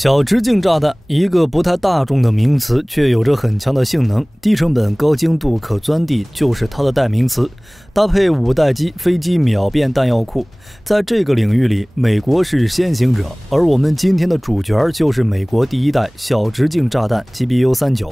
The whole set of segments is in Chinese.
小直径炸弹，一个不太大众的名词，却有着很强的性能，低成本、高精度，可钻地，就是它的代名词。搭配五代机飞机，秒变弹药库。在这个领域里，美国是先行者，而我们今天的主角就是美国第一代小直径炸弹 GBU 三九。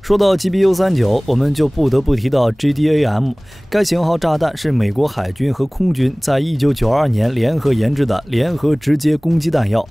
说到 GBU 三九，我们就不得不提到 GDAM。该型号炸弹是美国海军和空军在一九九二年联合研制的联合直接攻击弹药。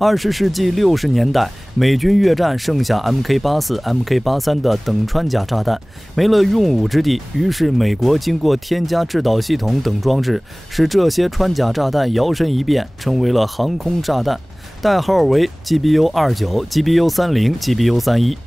二十世纪六十年代，美军越战剩下 Mk 八四、Mk 八三的等穿甲炸弹，没了用武之地。于是，美国经过添加制导系统等装置，使这些穿甲炸弹摇身一变，成为了航空炸弹，代号为 GBU 二九、GBU 三零、GBU 三一。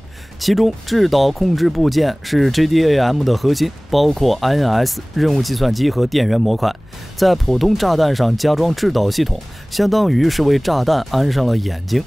其中，制导控制部件是 JDAM 的核心，包括 INS 任务计算机和电源模块。在普通炸弹上加装制导系统，相当于是为炸弹安上了眼睛，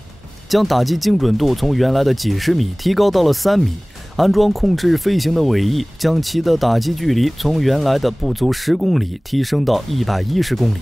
将打击精准度从原来的几十米提高到了三米。安装控制飞行的尾翼，将其的打击距离从原来的不足十公里提升到一百一十公里。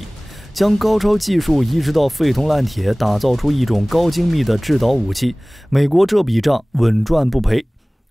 将高超技术移植到废铜烂铁，打造出一种高精密的制导武器。美国这笔账稳赚不赔。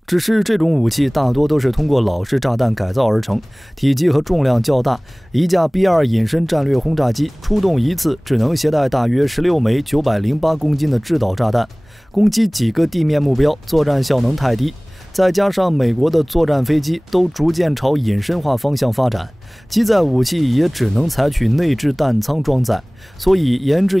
只是这种武器大多都是通过老式炸弹改造而成，体积和重量较大。一架 B-2 隐身战略轰炸机出动一次只能携带大约十六枚九百零八公斤的制导炸弹，攻击几个地面目标，作战效能太低。再加上美国的作战飞机都逐渐朝隐身化方向发展，机载武器也只能采取内置弹舱装载，所以研制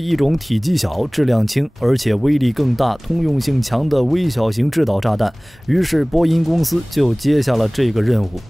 一种体积小、质量轻，而且威力更大、通用性强的微小型制导炸弹。于是波音公司就接下了这个任务，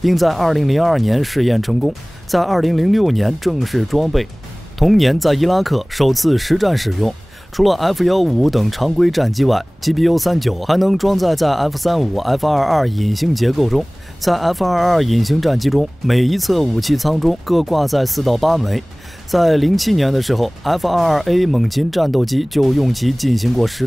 并在2002年试验成功，在2006年正式装备，同年在伊拉克首次实战使用。除了 F 幺五等常规战机外，GBU 三九还能装载在 F 三五、F 二二隐形结构中。在 F 二二隐形战机中，每一侧武器舱中各挂载四到八枚。在零七年的时候，F 二二 A 猛禽战斗机就用其进行过实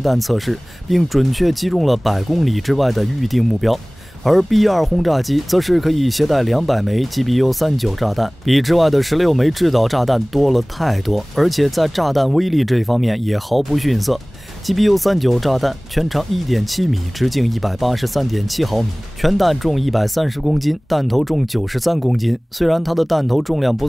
弹测试，并准确击中了百公里之外的预定目标。而 B-2 轰炸机则是可以携带两百枚 GBU-39 炸弹，比之外的十六枚制导炸弹多了太多，而且在炸弹威力这方面也毫不逊色。GBU-39 炸弹全长1.7米，直径183.7毫米，全弹重130公斤，弹头重93公斤。虽然它的弹头重量不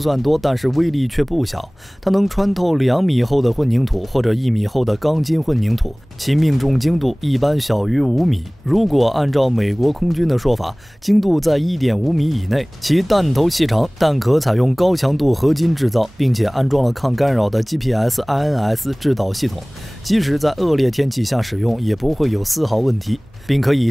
算多，但是威力却不小。它能穿透两米厚的混凝土或者一米厚的钢筋混凝土，其命中精度一般小于五米。如果按照美国空军的说法，精度在一点五米以内。其弹头细长，弹壳采用高强度合金制造，并且安装了抗干扰的 GPS INS 制导系统，即使在恶劣天气下使用也不会有丝毫问题，并可以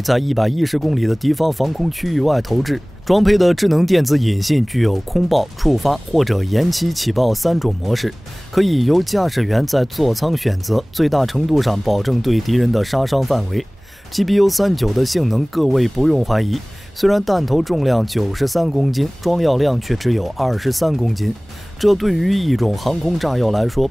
在一百一十公里的敌方防空区域外投掷。装配的智能电子引信具有空爆、触发或者延期起爆三种模式，可以由驾驶员在座舱选择，最大程度上保证对敌人的杀伤范围。GBU 三九的性能各位不用怀疑，虽然弹头重量九十三公斤，装药量却只有二十三公斤。这对于一种航空炸药来说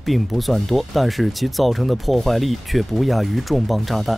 并不算多，但是其造成的破坏力却不亚于重磅炸弹。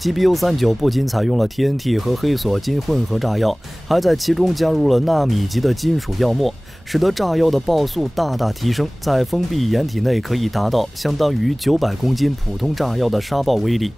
GBU 三九不仅采用了 TNT 和黑索金混合炸药，还在其中加入了纳米级的金属药末，使得炸药的爆速大大提升，在封闭掩体内可以达到相当于九百公斤普通炸药的杀爆威力。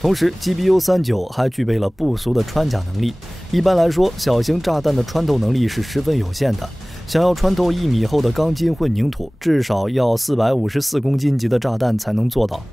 同时，GBU 三九还具备了不俗的穿甲能力。一般来说，小型炸弹的穿透能力是十分有限的。想要穿透一米厚的钢筋混凝土，至少要四百五十四公斤级的炸弹才能做到。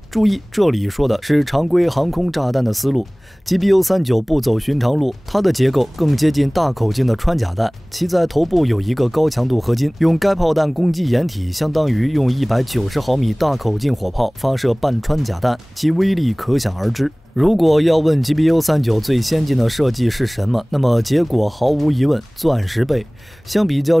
注意，这里说的是常规航空炸弹的思路。GBU 三九不走寻常路，它的结构更接近大口径的穿甲弹。其在头部有一个高强度合金，用该炮弹攻击掩体，相当于用一百九十毫米大口径火炮发射半穿甲弹，其威力可想而知。如果要问 GBU 三九最先进的设计是什么，那么结果毫无疑问，钻石背。相比较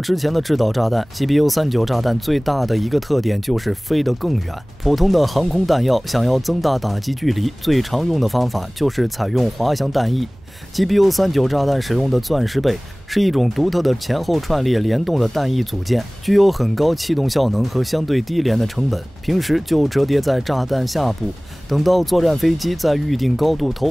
之前的制导炸弹，GBU 三九炸弹最大的一个特点就是飞得更远。普通的航空弹药想要增大打击距离，最常用的方法就是采用滑翔弹翼。GBU 三九炸弹使用的钻石背是一种独特的前后串列联动的弹翼组件，具有很高气动效能和相对低廉的成本。平时就折叠在炸弹下部，等到作战飞机在预定高度投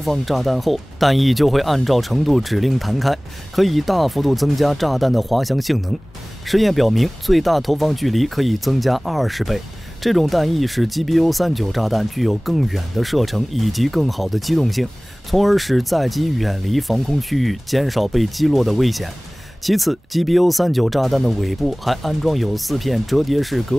放炸弹后，弹翼就会按照程度指令弹开，可以大幅度增加炸弹的滑翔性能。实验表明，最大投放距离可以增加二十倍。这种弹翼使 GBU-39 炸弹具有更远的射程以及更好的机动性，从而使载机远离防空区域，减少被击落的危险。其次，GBU-39 炸弹的尾部还安装有四片折叠式格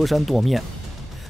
栅舵面，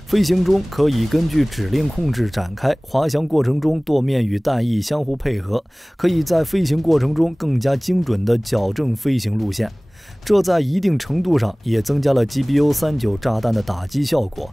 飞行中可以根据指令控制展开。滑翔过程中，舵面与弹翼相互配合，可以在飞行过程中更加精准地矫正飞行路线。这在一定程度上也增加了 GBU-39 炸弹的打击效果。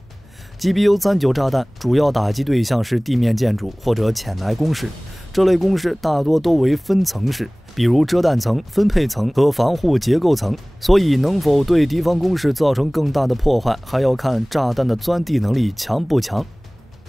GBU-39 炸弹主要打击对象是地面建筑或者潜埋工事，这类工事大多都为分层式。比如遮弹层、分配层和防护结构层，所以能否对敌方工事造成更大的破坏，还要看炸弹的钻地能力强不强。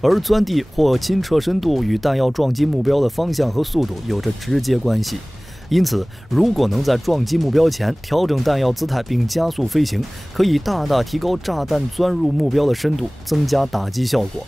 而钻地或侵撤深度与弹药撞击目标的方向和速度有着直接关系。因此，如果能在撞击目标前调整弹药姿态并加速飞行，可以大大提高炸弹钻入目标的深度，增加打击效果。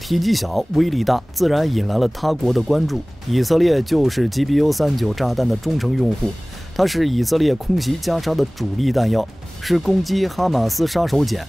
体积小、威力大，自然引来了他国的关注。以色列就是 GBU-39 炸弹的忠诚用户，它是以色列空袭加沙的主力弹药，是攻击哈马斯杀手锏，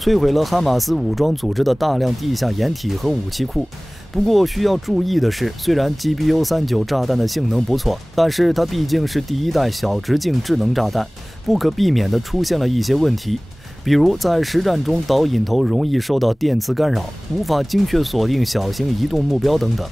摧毁了哈马斯武装组织的大量地下掩体和武器库。不过需要注意的是，虽然 GBU-39 炸弹的性能不错，但是它毕竟是第一代小直径智能炸弹，不可避免地出现了一些问题。比如在实战中，导引头容易受到电磁干扰，无法精确锁定小型移动目标等等。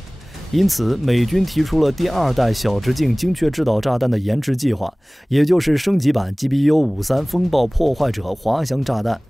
因此，美军提出了第二代小直径精确制导炸弹的研制计划，也就是升级版 GBU-53 风暴破坏者滑翔炸弹。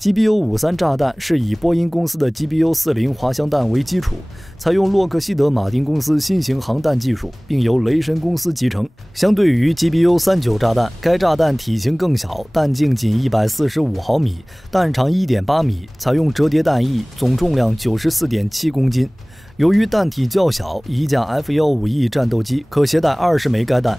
GBU-53 炸弹是以波音公司的 GBU-40 滑翔弹为基础，采用洛克希德马丁公司新型航弹技术，并由雷神公司集成。相对于 GBU-39 炸弹，该炸弹体型更小，弹径仅145毫米，弹长1.8米，采用折叠弹翼，总重量94.7公斤。由于弹体较小，一架 F-15E 战斗机可携带20枚该弹。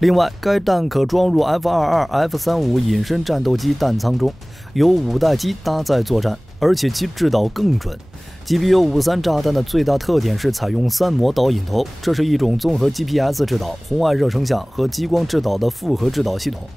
另外，该弹可装入 F-22、F-35 隐身战斗机弹舱中，由五代机搭载作战，而且其制导更准。GBU-53 炸弹的最大特点是采用三模导引头，这是一种综合 GPS 制导、红外热成像和激光制导的复合制导系统。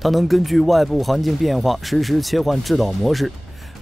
它能根据外部环境变化实时切换制导模式，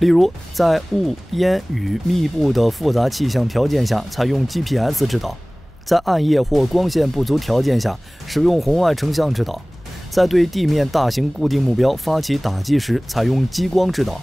例如在雾、烟、雨密布的复杂气象条件下，采用 GPS 制导。在暗夜或光线不足条件下，使用红外成像制导；在对地面大型固定目标发起打击时，采用激光制导。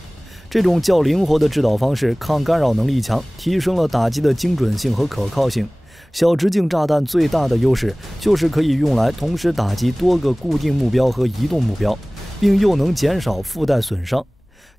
这种较灵活的制导方式，抗干扰能力强，提升了打击的精准性和可靠性。小直径炸弹最大的优势就是可以用来同时打击多个固定目标和移动目标，并又能减少附带损伤。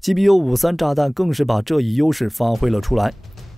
GBU-53 炸弹更是把这一优势发挥了出来。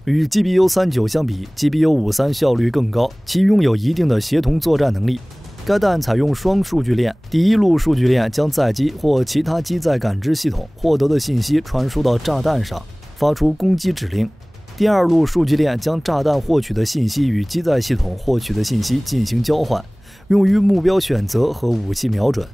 与 GBU-39 相比，GBU-53 效率更高，其拥有一定的协同作战能力。该弹采用双数据链，第一路数据链将载机或其他机载感知系统获得的信息传输到炸弹上，发出攻击指令；第二路数据链将炸弹获取的信息与机载系统获取的信息进行交换，用于目标选择和武器瞄准。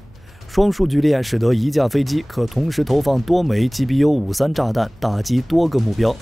双数据链使得一架飞机可同时投放多枚 GBU-53 炸弹，打击多个目标。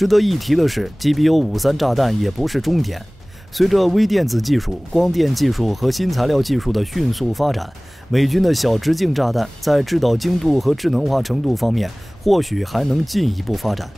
值得一提的是，GBU-53 炸弹也不是终点。随着微电子技术、光电技术和新材料技术的迅速发展，美军的小直径炸弹在制导精度和智能化程度方面，或许还能进一步发展。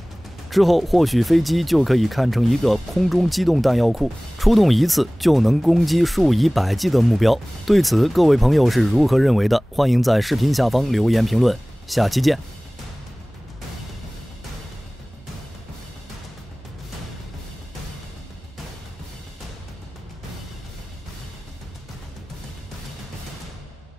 之后，或许飞机就可以看成一个空中机动弹药库，出动一次就能攻击数以百计的目标。对此，各位朋友是如何认为的？欢迎在视频下方留言评论。下期见。